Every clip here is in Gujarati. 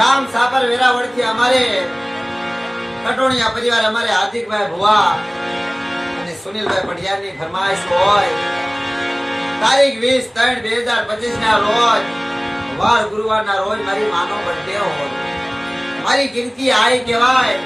ગામ સાપર વેરાવળથી અમારે કટોણિયા પરિવાર અમારે હાર્દિકભાઈ ભુવા અને સુનિલભાઈ પડિયારની ફરમાઈશ હોય. તારીખ વીસ ત્રણ બે હજાર પચીસ ના રોજ વાર ગુરુવારના રોજ મારી માનો બર્થડે હોય. મારી કીર્તિ આઈ કહેવાય.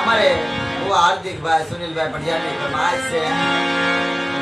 અમારે ભુવા હાર્દિકભાઈ, સુનિલભાઈ પડિયારની ફરમાઈશ છે.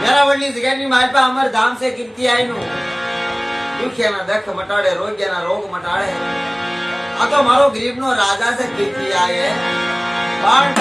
વેરાવળની જગ્યાની મારી પાસે અમર ધામ છે કીર્તિ આઈનું. દુખિયાના દખ મટાડે, રોગ્યાના રોગ મટાડે. આ તો મારો ગરીબનો રાજા છે કીર્તિ આયે પણ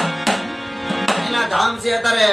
એના ધામ છે, અત્યારે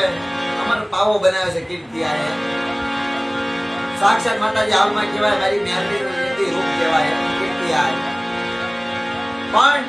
અમર પાવો બનાવ્યો છે કીર્તિ આયે સાક્ષાત માતાજી હાલમાં કહેવાય, મારી નીતિ રૂપ કહેવાય કીર્તિ આય પણ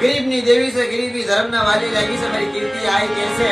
ગરીબની દેવી છે, ગરીબી ધર્મના વાલી લાગી છે, મારી કીર્તિ આય કે છે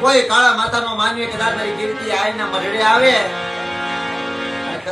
કોઈ કાળા માતાનો માનવી કદાચ મારી કીર્તિ આયના મરડે આવે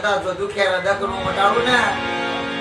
અને કદાચ કે દુખિયાના નું મટાડું ને,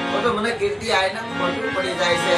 તો તો મને કીર્તિ આયને મોટું પડી જાય છે.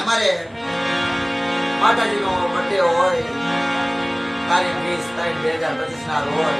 અમારે માતાજીનો બર્થડે હોય, તારીખ વીસ તારીખ બે હજાર પચીસ ના રોજ.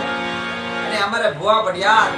અને અમારે ભુવા પડિયાર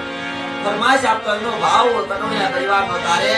ફરમાશ આપતો, એનો ભાવ કટોળિયા પરિવારનો તારે.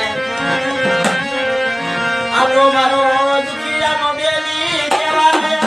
આ તો મારો દુખિયાનો બેલી કહેવાય.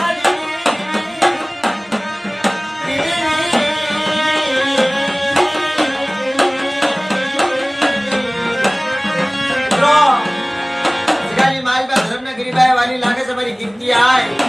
વાલી લાગે છે મારી કીર્તિ આય.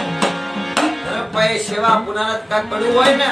ધર્મ સેવા પુનરાત કાંઈક પડવું હોય ને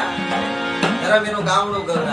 ધરમ એનું ગામનું ગૌરવ.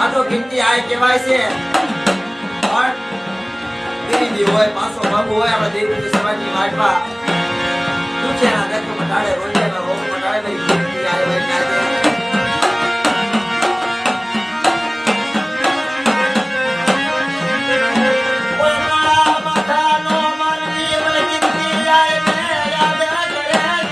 આ તો કીર્તિ આય કહેવાય છે. પણ દેવી હોય પાસો બાબુ હોય, આપણે દેવી સમાજની વાટમાં. દુખિયાના દર્દ મટાડે રોજિયાના રોગ મટાડે મારી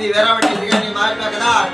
મારા વેરાવટી જગ્યાની માર્ગમાં કદાચ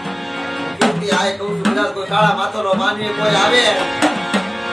કીર્તિ આય કહું છું કદાચ કોઈ કાળા માથોનો માનવી કોઈ આવે?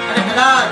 અને કદાચ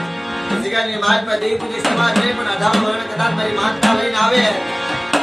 જગ્યાની માર્ગમાં દેવપૂજી સમાજ નહીં, પણ અઢાર વર્ષ કદાચ મારી માનતા લઈને આવે.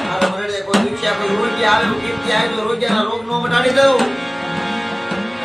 મારા ભરેલે કોઈ દુખિયા, કોઈ રોગી આવે, હું કીર્તિ આય તો રોગિયાના રોગ નો મટાડી દઉં.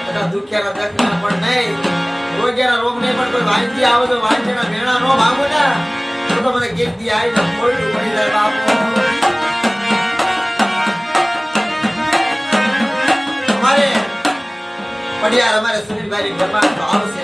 કદાચ દુખિયાના દર્દના પણ નહીં, રોગિયાના રોગ નહીં, પણ કોઈ વાંચી આવે તો વાંચીના ભેણા નો ભાગો ના. તો મને કીર્તિ આય ને ખોટું પડી જાય બાપુ. પડિયાર અમારે સુનિલભાઈ ઘરમાં ભાવ છે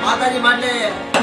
માતાજી માટે